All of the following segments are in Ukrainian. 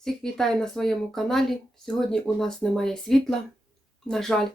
Всіх вітаю на своєму каналі. Сьогодні у нас немає світла, на жаль.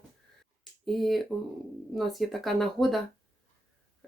І у нас є така нагода.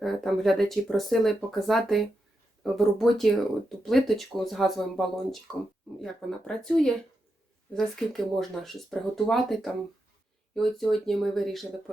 е, Там глядачі просили показати в роботі ту плиточку з газовим балончиком, як вона працює, за скільки можна щось приготувати там. І от сьогодні ми вирішили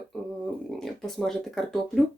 е, посмажити картоплю.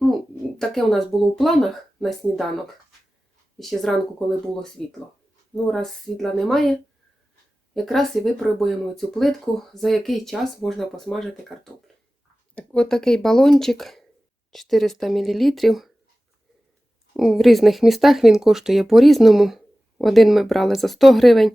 Ну, таке у нас було у планах на сніданок. І ще зранку, коли було світло. Ну, раз світла немає, якраз і випробуємо цю плитку, за який час можна посмажити картоплю. От такий балончик 400 мл. В різних містах він коштує по-різному. Один ми брали за 100 гривень,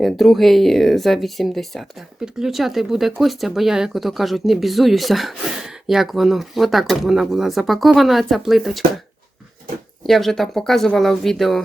е, другий е, за 80. Так, Підключати буде Костя, бо я, як ото кажуть, не бізуюся, як воно. Отак от вона була запакована, ця плиточка. Я вже там показувала в відео.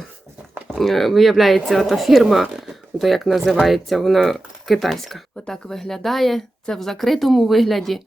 Е, Виявляється, ото фірма, ото як називається, вона китайська. Отак виглядає. Це в закритому вигляді.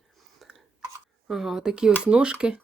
Ага, отакі ось ножки.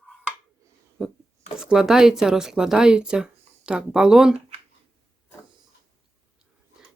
От складаються, розкладаються. Так, балон.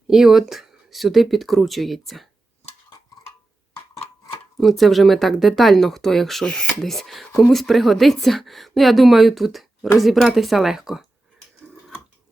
І от сюди підкручується. Ну, це вже ми так детально, хто, якщо десь комусь пригодиться. Ну, я думаю, тут розібратися легко.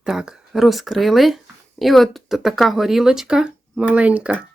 Так, розкрили. І от така горілочка маленька.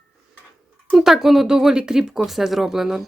Ну, так воно доволі кріпко все зроблено.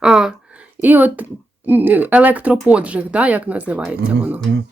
А, і от електроподжиг, да, як називається Мгм, воно.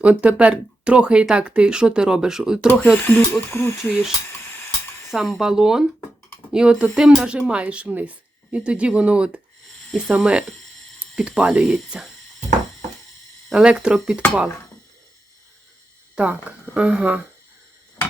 От тепер трохи і так ти що ти робиш? Трохи отклю, откручуєш сам балон, і от тим нажимаєш вниз. І тоді воно от і саме підпалюється. Електропідпал. Так, ага.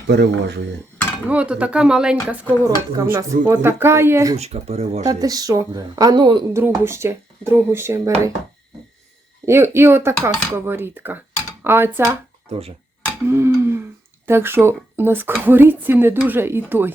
Переважує. Ну, от така маленька сковородка в нас. ру- Отака є. Ручка переважує. Та ти що? Да. А ну, другу ще, другу ще бери. І, і отака сковорідка. А ця. Тоже. М, Так що на сковорідці не дуже і той.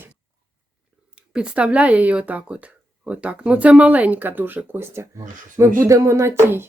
Підставляє її отак от. Отак. Ну це маленька дуже Костя. Може Ми будемо на тій.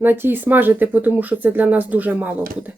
На тій смажити, тому що це для нас дуже мало буде.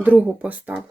Другу постав.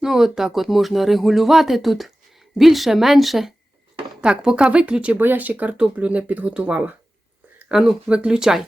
Ну, от так от можна регулювати тут. Більше, менше. Так, поки виключи, бо я ще картоплю не підготувала. Ану, виключай.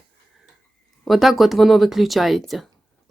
Отак от воно виключається.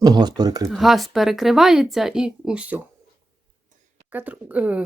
Ну, газ перекритий. Газ перекривається і усе.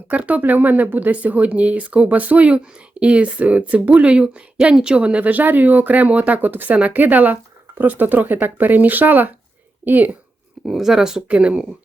Картопля в мене буде сьогодні із ковбасою, і з е, цибулею. Я нічого не вижарюю окремо, отак от все накидала, просто трохи так перемішала і зараз кинемо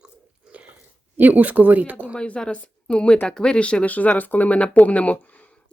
і у сковорідку. Я думаю, зараз ну, ми так вирішили, що зараз, коли ми наповнимо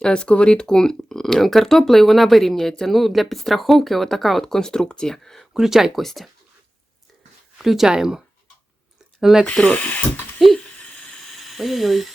е, сковорідку картоплею, вона вирівняється. Ну, для підстраховки отака от конструкція. Включай, Костя. Включаємо. Електро. Ой-ой-ой.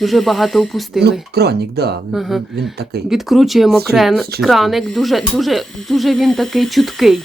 Дуже багато упустили. Ну, кранік, да. Він, Ага. він, він такий. Відкручуємо крен, краник, дуже, дуже, дуже він такий чуткий.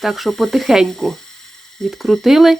Так що потихеньку відкрутили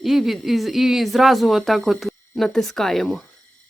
і, від, і, і зразу отак от натискаємо.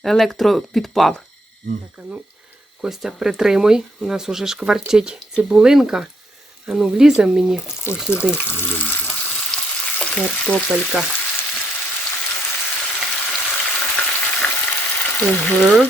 Електропідпал. М. Так, ну, Костя, притримуй. У нас уже шкварчить цибулинка. А ну, влізе мені ось сюди. Картопелька. Угу.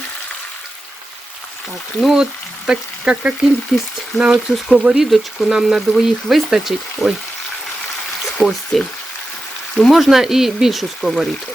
Так, ну така кількість на оцю сковорідочку нам на двоїх вистачить. Ой, костей. Ну, можна і більшу сковорідку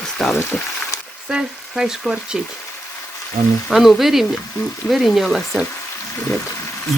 поставити. Все, хай шкварчить. А ну. А ну, вирівня... вирівнялася, як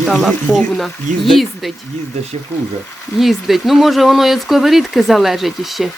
стала повна. їздить. Їздить. Їздить ще хуже. Їздить. Ну, може, воно від сковорідки залежить іще.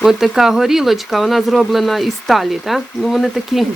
От така горілочка, вона зроблена із сталі, так? Ну, вони такі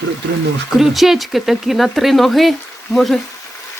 Три, три ножки. крючечки такі на три ноги. Може,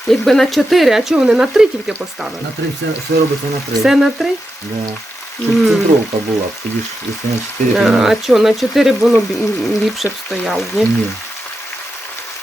якби на чотири, а чого вони на три тільки поставили? На три все, все робиться на три. Все на три? Да. Щоб М. центровка була. Тоді ж, якщо на чотири, то А, на- а що, на чотири б воно б- ліпше б стояло, ні? Ні.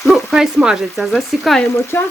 Ну, хай смажиться. Засікаємо час.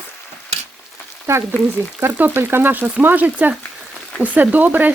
Так, друзі, картопелька наша смажиться. Усе добре.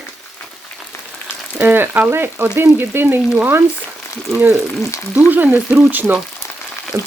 Е, але один єдиний нюанс. Е, дуже незручно. Е,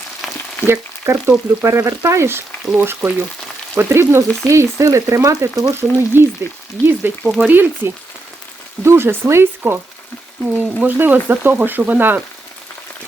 Як картоплю перевертаєш ложкою, потрібно з усієї сили тримати, того, що ну їздить, їздить по горілці, дуже слизько. можливо, з-за того, що вона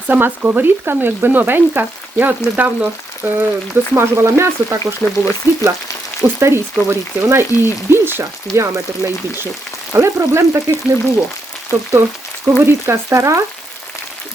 сама сковорідка, ну якби новенька. Я от недавно е, досмажувала м'ясо, також не було світла у старій сковорідці. Вона і більша, діаметр в неї більший, але проблем таких не було. Тобто сковорідка стара,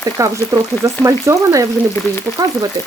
така вже трохи засмальцьована, я вже не буду її показувати.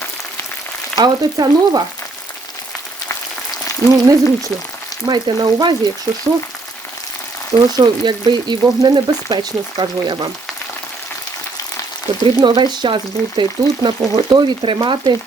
А от оця нова, ну, незручно. Майте на увазі, якщо що, тому що якби і вогненебезпечно, скажу я вам. Потрібно весь час бути тут, на поготові, тримати,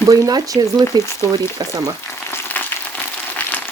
бо іначе злетить сковорідка сама.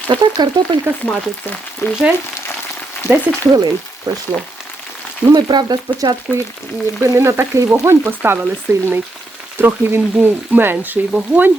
А так картопелька смажиться. І вже 10 хвилин пройшло. Ну, ми, правда, спочатку якби не на такий вогонь поставили сильний. Трохи він був менший вогонь.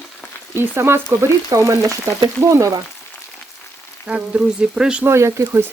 І сама сковорідка у мене ще та тефлонова. Так, друзі, пройшло якихось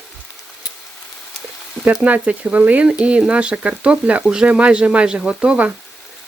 15 хвилин і наша картопля вже майже майже готова.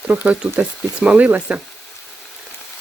Трохи тут ось підсмалилася.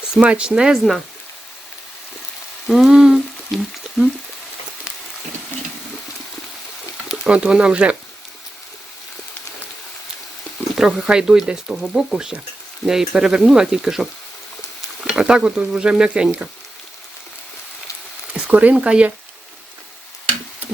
Смачнезна. М. От вона вже трохи хай дойде з того боку ще. Я її перевернула тільки що. А так от вже м'якенька. Скоринка є.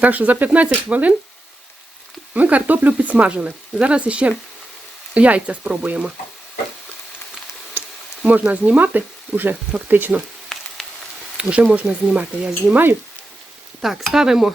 Так що за 15 хвилин ми картоплю підсмажили. Зараз ще яйця спробуємо. Можна знімати уже фактично. Вже можна знімати. Я знімаю. Так, ставимо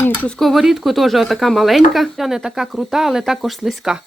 іншу сковорідку, теж така маленька. Ця не така крута, але також слизька.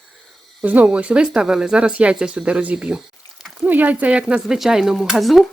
Знову ось виставили. Зараз яйця сюди розіб'ю. Ну, яйця як на звичайному газу.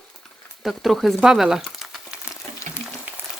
Так трохи збавила.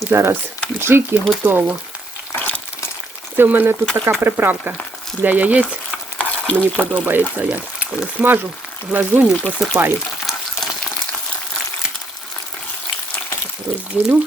Зараз джик і готово. Це в мене тут така приправка для яєць. Мені подобається. Я коли смажу, глазунью посипаю. Розділю.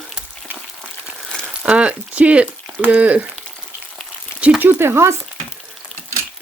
А, чи, е, чи чути газ?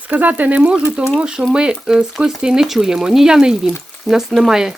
Сказати не можу, тому що ми е, з Костю не чуємо. Ні я, ні він. У нас немає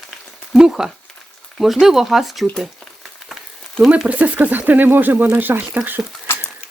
нюха. Можливо, газ чути. Ну, ми про це сказати не можемо, на жаль, так що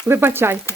вибачайте.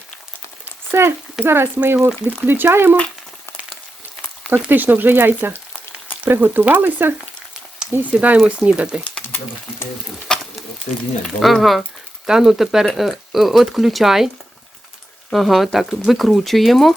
Все, зараз ми його відключаємо. Фактично вже яйця приготувалися і сідаємо снідати. Ага. Та ну тепер е, е, відключай. Ага, так, викручуємо.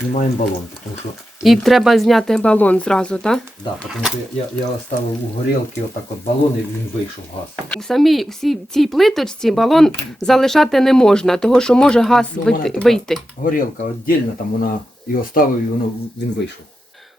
Знімаємо балон, тому що... І треба зняти балон зразу, так? Да, тому що я, я ставив у горілки отак от балон і він вийшов газ. У самій всій цій плиточці балон залишати не можна, тому що може газ Ну, вийти. така вийти. Горілка віддільно, там вона його ставив і воно, він вийшов.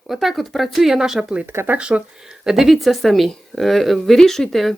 Отак от працює наша плитка. Так що дивіться самі, Е, вирішуйте,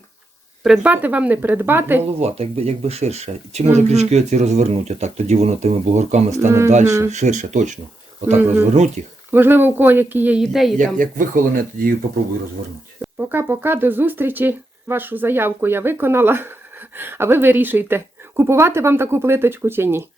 придбати вам, не придбати. Малувато, якби, якби ширше. Чи може крючки оці розвернути отак, тоді воно тими бугорками стане далі, ширше, точно. Отак Мгм. розвернуть їх. Можливо, у кого які є ідеї як, там. як вихолоне, тоді попробуй розвернути. Пока-пока, до зустрічі. Вашу заявку я виконала, а ви вирішуйте, купувати вам таку плиточку чи ні.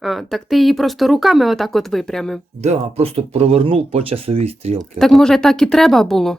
А, так ти її просто руками отак от випрямив. Да, просто провернув по часовій стрілці. Так може так і треба було.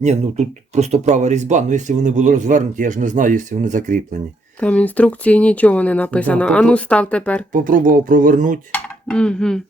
Ні, ну тут просто права різьба, ну якщо вони були розвернуті, я ж не знаю, якщо вони закріплені. Там інструкції нічого не написано. Да, а ну став тепер. Попробував провернути, Угу.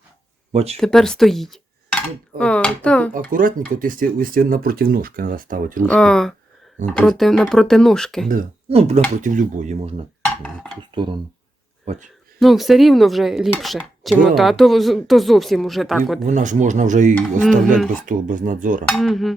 бач. Тепер стоїть. Ну, А, а, та. акуратненько, от якщо, якщо напротив ножки треба ставити ручку. А, Ну, проти, напроти ножки. Да. Ну, напротив любої можна в цю сторону. Бач. Ну, все рівно вже ліпше, чим Да. ото, а то, то зовсім уже так І от. Вона ж можна вже і оставляти Мгм. без того, без надзору. Угу.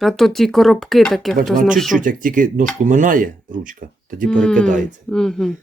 А то ті коробки Бач, хто знайшов. чуть-чуть, як тільки ножку минає ручка, тоді перекидається. Угу.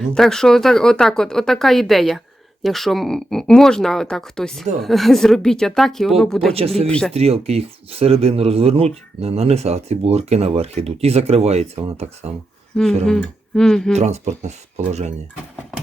Ну, Так що отак, отак от, отака ідея. Якщо м- можна отак хтось да. зробіть отак, і воно По, буде по часовій ліпше. стрілки їх всередину розвернуть, не а ці бугорки наверх ідуть. І закривається вона так само. Все Мгм. одно. Мгм. Транспортне положення.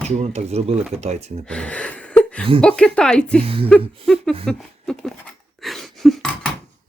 Чому вони так зробили, китайці, не пам'ятаю. Бо китайці.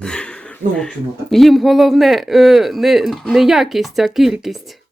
Ну, в общем. Їм головне е, не, не якість, а кількість.